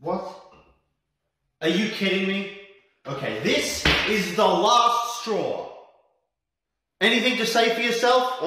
What? Are you kidding me? Okay, this is the last straw. Anything to say for yourself?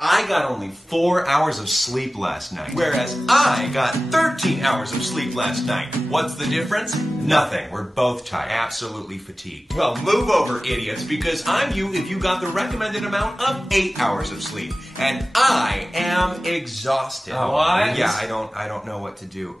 I got only four hours of sleep last night, whereas I got 13 hours of sleep last night. What's the difference? Nothing. We're both tired, absolutely fatigued. Well, move over, idiots, because I'm you if you got the recommended amount of eight hours of sleep, and I am exhausted. Oh, what? Yeah, I don't, I don't know what to do.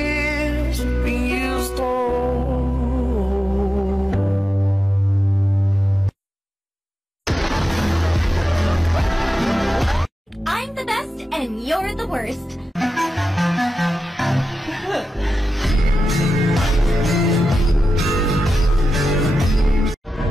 and you're the worst.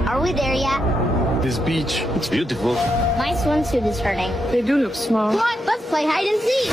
Are we there yet? This beach, it's beautiful. My swimsuit is hurting. They do look small. Come on, let's play hide and seek.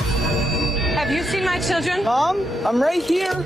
Have you seen my children? Mom, I'm right here.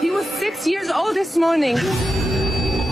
He was six years old this morning.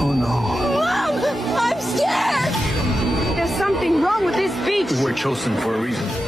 Oh no. Mom, I'm scared! There's something wrong with this beach. We're chosen for a reason.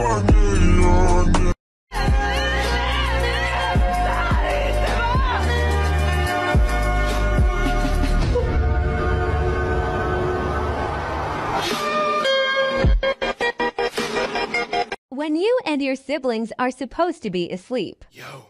When you and your siblings are supposed to be asleep, Yo.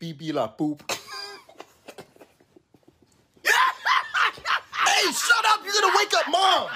BB la poop. hey, shut up! You're gonna wake up mom!